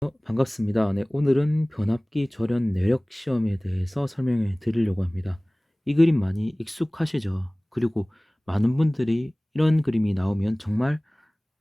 어, 반갑습니다. 네, 오늘은 변압기 절연 내력 시험에 대해서 설명해 드리려고 합니다. 이 그림 많이 익숙하시죠? 그리고 많은 분들이 이런 그림이 나오면 정말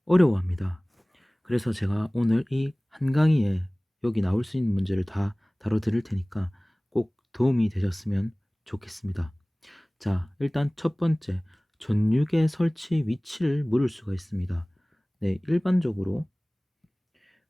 어려워합니다. 그래서 제가 오늘 이 한 강의에 여기 나올 수 있는 문제를 다 다뤄 드릴 테니까 꼭 도움이 되셨으면 좋겠습니다. 자, 일단 첫 번째, 전육의 설치 위치를 물을 수가 있습니다. 네, 일반적으로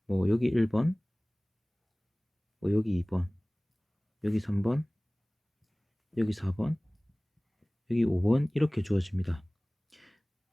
뭐 여기 1번, 뭐 여기 2번, 여기 3번, 여기 4번, 여기 5번 이렇게 주어집니다.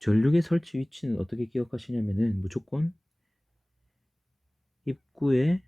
전륙의 설치 위치는 어떻게 기억하시냐면은 무조건 입구에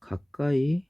가까이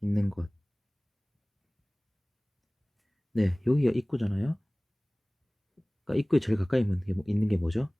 있는 것. 네, 여기가 입구잖아요. 그러니까 입구에 제일 가까이 있는 게, 뭐- 있는 게 뭐죠?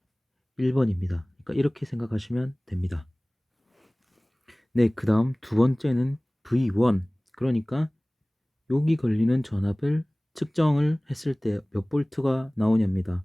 1번입니다. 그러니까 이렇게 생각하시면 됩니다. 네, 그 다음 두 번째는 V1. 그러니까 여기 걸리는 전압을 측정을 했을 때 몇 볼트가 나오냐입니다.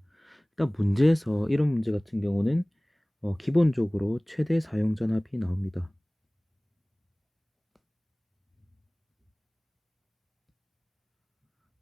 일단 문제에서 이런 문제 같은 경우는 어, 기본적으로 최대 사용 전압이 나옵니다.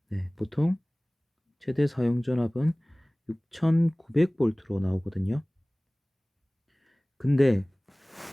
네, 보통 최대 사용 전압은 6900볼트로 나오거든요. 근데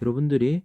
여러분들이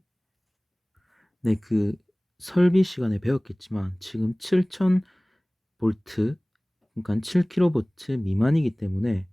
네, 그 설비 시간에 배웠겠지만 지금 7000 볼트 그러니까 7kV 미만이기 때문에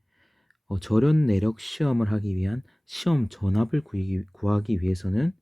어, 절연 내력 시험을 하기 위한 시험 전압을 구하기, 구하기 위해서는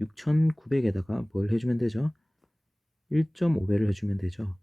6900에다가 뭘 해주면 되죠? 1.5배를 해주면 되죠.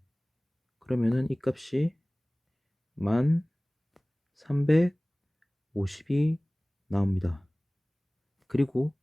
그러면은 이 값이 1350이 나옵니다. 그리고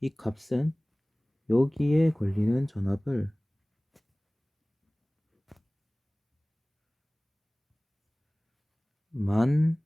이 값은 여기에 걸리는 전압을 만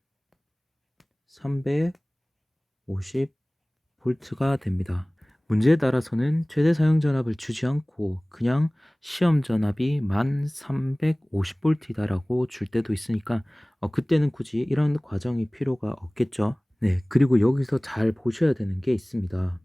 350 볼트가 됩니다. 문제에 따라서는 최대 사용 전압을 주지 않고 그냥 시험 전압이 만350 볼트이다라고 줄 때도 있으니까 어, 그때는 굳이 이런 과정이 필요가 없겠죠. 네, 그리고 여기서 잘 보셔야 되는 게 있습니다.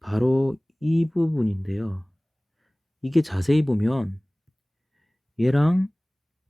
바로 이 부분인데요. 이게 자세히 보면 얘랑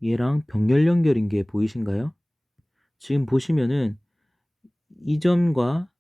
얘랑 병렬 연결인 게 보이신가요? 지금 보시면은 이 점과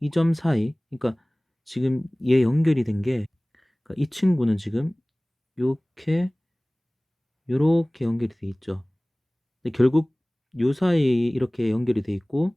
이 점 사이, 그러니까 지금 얘 연결이 된 게, 그러니까 이 친구는 지금 요렇게 요렇게 연결이 돼 있죠. 근데 결국 요 사이 이렇게 연결이 돼 있고,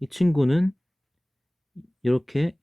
이 친구는 이렇게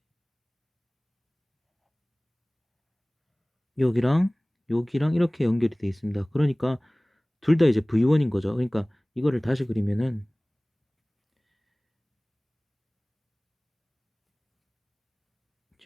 여기랑 여기랑 이렇게 연결이 돼 있습니다. 그러니까 둘 다 이제 V1인 거죠. 그러니까 이거를 다시 그리면은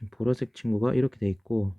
지금 보라색 친구가 이렇게 돼 있고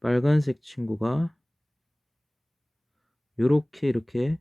빨간색 친구가 요렇게 이렇게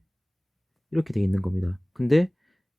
이렇게 돼 있는 겁니다. 근데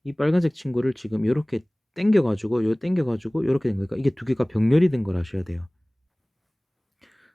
이 빨간색 친구를 지금 이렇게 당겨 가지고 요 당겨 가지고 이렇게 된 거니까 이게 두 개가 병렬이 된 걸 아셔야 돼요.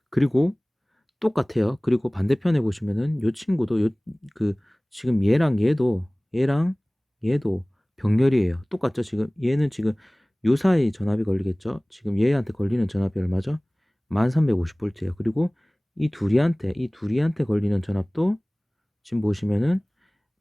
그리고 똑같아요. 그리고 반대편에 보시면은 요 친구도 요 그 지금 얘랑 얘도 얘랑 얘도 병렬이에요. 똑같죠? 지금 얘는 지금 요 사이 전압이 걸리겠죠? 지금 얘한테 걸리는 전압이 얼마죠? 1350V예요. 그리고 이 둘이한테 이 둘이한테 걸리는 전압도 지금 보시면은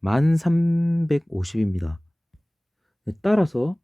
1350입니다. 따라서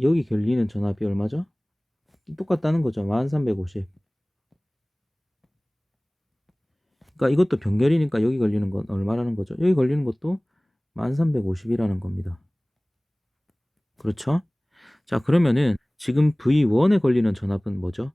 여기 걸리는 전압이 얼마죠? 똑같다는 거죠. 1350. 그러니까 이것도 병렬이니까 여기 걸리는 건 얼마라는 거죠? 여기 걸리는 것도 1350이라는 겁니다. 그렇죠? 자, 그러면은 지금 V1에 걸리는 전압은 뭐죠?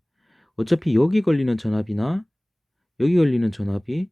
어차피 여기 걸리는 전압이나 여기 걸리는 전압이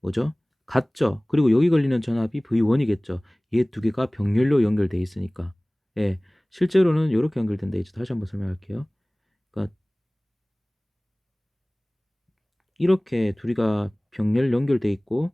뭐죠? 같죠? 그리고 여기 걸리는 전압이 V1이겠죠? 얘 두 개가 병렬로 연결돼 있으니까. 예. 실제로는 이렇게 연결된다 있죠. 다시 한번 설명할게요. 그러니까 이렇게 둘이가 병렬 연결돼 있고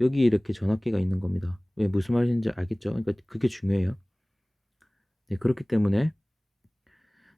여기 이렇게 전압계가 있는 겁니다. 왜 무슨 말인지 알겠죠? 그러니까 그게 중요해요. 네, 그렇기 때문에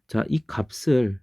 자, 이 값을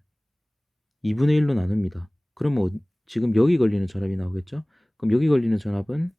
2분의 1로 나눕니다. 그러면 어- 지금 여기 걸리는 전압이 나오겠죠? 그럼 여기 걸리는 전압은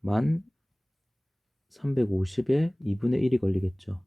만 350에 2분의 1이 걸리겠죠.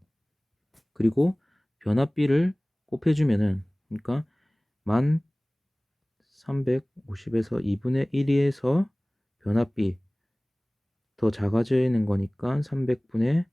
그리고 변압비를 곱해주면은 그러니까 만 350에서 2분의 1에서 변압비 더 작아지는 거니까 300분의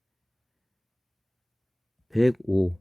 105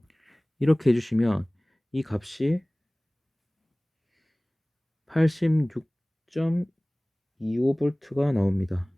이렇게 해주시면 이 값이 86.25V가 나옵니다.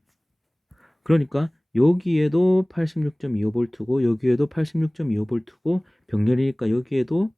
그러니까 여기에도 86.25V고 여기에도 86.25V고 병렬이니까 여기에도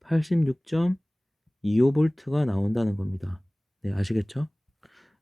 86.25V가 나온다는 겁니다. 네, 아시겠죠?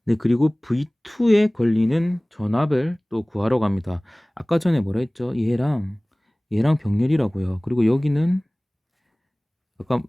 네, 그리고 V2에 걸리는 전압을 또 구하러 갑니다. 아까 전에 뭐라 했죠? 얘랑 얘랑 병렬이라고요. 그리고 여기는 아까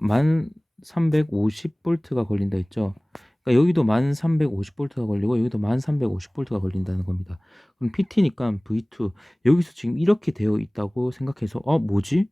1350V가 걸린다 했죠. 그러니까 여기도 1350V가 걸리고 여기도 1350V가 걸린다는 겁니다. 그럼 PT니까 V2 여기서 지금 이렇게 되어 있다고 생각해서 어 뭐지?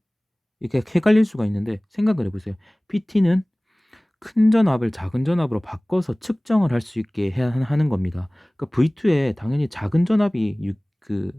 이렇게 헷갈릴 수가 있는데 생각을 해보세요. PT는 큰 전압을 작은 전압으로 바꿔서 측정을 할 수 있게 해야 하는 겁니다. 그러니까 V2에 당연히 작은 전압이 유, 그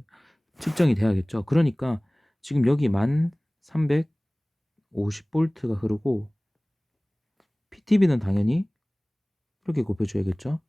측정이 돼야겠죠. 그러니까 지금 여기 1350V가 흐르고 PTB는 당연히 이렇게 곱해줘야겠죠.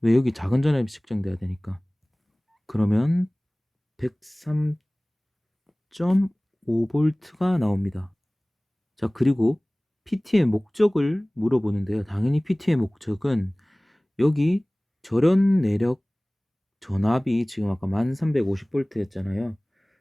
왜 여기 작은 전압이 측정돼야 되니까. 그러면 103.5V가 나옵니다. 자, 그리고 PT의 목적을 물어보는데요. 당연히 PT의 목적은 여기 절연 내력 전압이 지금 아까 1350V 였잖아요.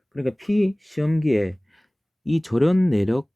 그러니까 P 시험기에 이 절연 내력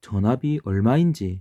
전압이 얼마인지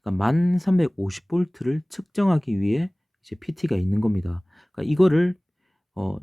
그러니까 1350V를 측정하기 위해 이제 PT가 있는 겁니다. 그러니까 이거를 어,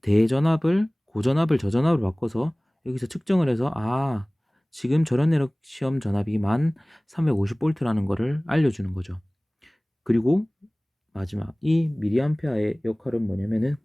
대전압을 고전압을 저전압으로 바꿔서 여기서 측정을 해서 아 지금 절연 내력 시험 전압이 만 350V라는 거를 알려주는 거죠. 그리고 마지막 이 미리암페아의 역할은 뭐냐면은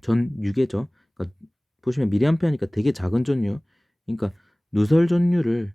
전유계죠. 그러니까 보시면 미리암페아니까 되게 작은 전류. 그러니까 누설 전류를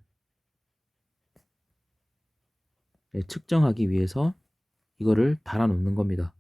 네, 측정하기 위해서 이거를 달아 놓는 겁니다.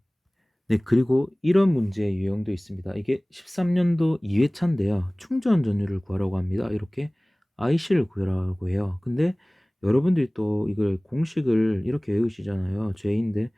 네, 그리고 이런 문제의 유형도 있습니다. 이게 13년도 2회차인데요. 충전 전류를 구하라고 합니다. 이렇게 IC를 구하라고 해요. 근데 여러분들이 또 이걸 공식을 이렇게 외우시잖아요. J인데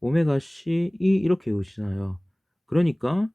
오메가 C E 이렇게 외우시잖아요. 그러니까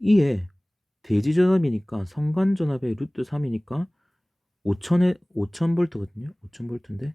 이에 대지 전압이니까 성간 전압의 루트 3이니까 5000에 5000V거든요. 5000V인데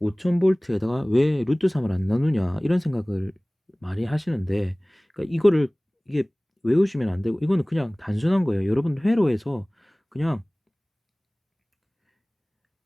5000V에다가 왜 루트 3을 안 나누냐 이런 생각을 많이 하시는데 그러니까 이거를 이게 외우시면 안 되고 이거는 그냥 단순한 거예요. 여러분 회로에서 그냥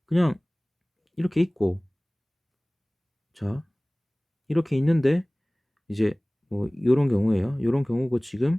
그냥 이렇게 있고 자 이렇게 있는데 이제 뭐 이런 경우에요. 이런 경우고 지금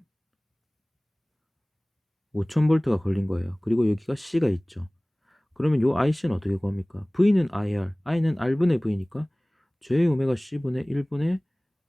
5000V가 걸린 거예요. 그리고 여기가 C가 있죠. 그러면 요 IC는 어떻게 구합니까? V는 IR, I는 R분의 V니까 J 오메가 C분의 1분의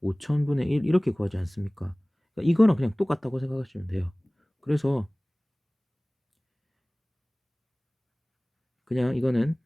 5000분의 1 이렇게 구하지 않습니까? 그러니까 이거랑 그냥 똑같다고 생각하시면 돼요. 그래서 그냥 이거는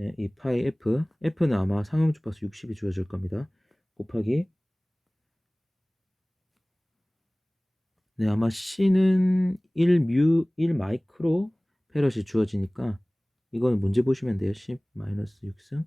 네, 이 파이 F, F는 아마 상용 주파수 60이 주어질 겁니다. 곱하기 네, 아마 C는 1뮤 1 마이크로 페럿이 주어지니까 이거는 문제 보시면 돼요. 10 마이너스 6승.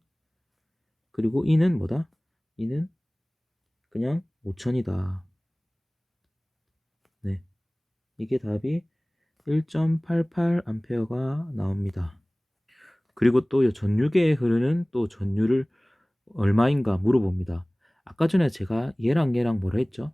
그리고 E는 뭐다? E는 그냥 5000이다. 네. 이게 답이 1.88 암페어가 나옵니다. 그리고 또 전류계에 흐르는 또 전류를 얼마인가 물어봅니다. 아까 전에 제가 얘랑 얘랑 뭐라 했죠?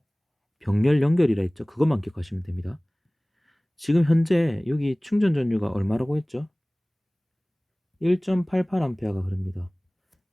병렬 연결이라 했죠. 그것만 기억하시면 됩니다. 지금 현재 여기 충전 전류가 얼마라고 했죠? 1.88A가 흐릅니다.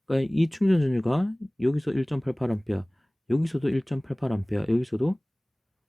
그러니까 이 충전 전류가 여기서 1.88A, 여기서도 1.88A, 여기서도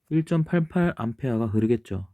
1.88A가 흐르겠죠.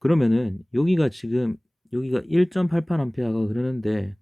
그러면은 여기가 지금 여기가 1.88A가 흐르는데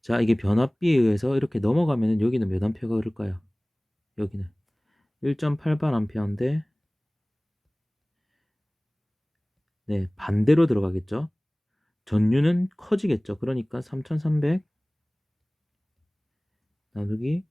자 이게 변압비에 의해서 이렇게 넘어가면 여기는 몇 암페어가 흐를까요? 여기는 1.88A인데 네 반대로 들어가겠죠 전류는 커지겠죠 그러니까 3300 나누기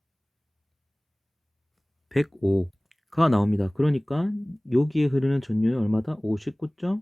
105가 나옵니다 그러니까 여기에 흐르는 전류는 얼마다? 59.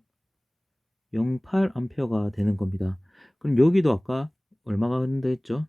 0.8A가 되는 겁니다. 그럼 여기도 아까 얼마가 흐른다 했죠?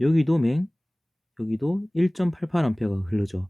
여기도 맹, 여기도 1.88A가 흐르죠.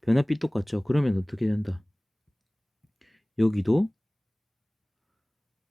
변압비 똑같죠. 그러면 어떻게 된다? 여기도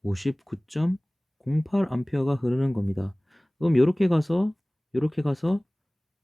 59.08A가 흐르는 겁니다. 그럼 이렇게 가서 이렇게 가서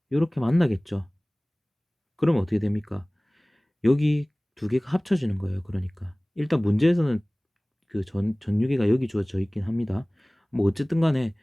이렇게 만나겠죠. 그럼 어떻게 됩니까? 여기 두 개가 합쳐지는 거예요. 그러니까 일단 문제에서는 그 전, 전유계가 여기 주어져 있긴 합니다. 뭐 어쨌든 간에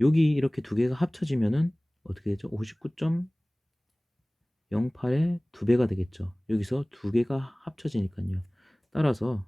여기 이렇게 두 개가 합쳐지면은 어떻게 되죠? 59.08의 두 배가 되겠죠. 여기서 두 개가 합쳐지니까요. 따라서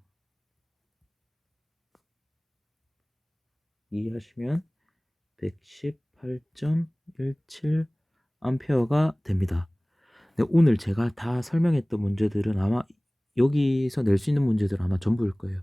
이해하시면 118.17 암페어가 됩니다. 네, 오늘 제가 다 설명했던 문제들은 아마 여기서 낼 수 있는 문제들은 아마 전부일 거예요.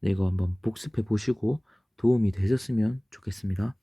네, 이거 한번 복습해 보시고 도움이 되셨으면 좋겠습니다.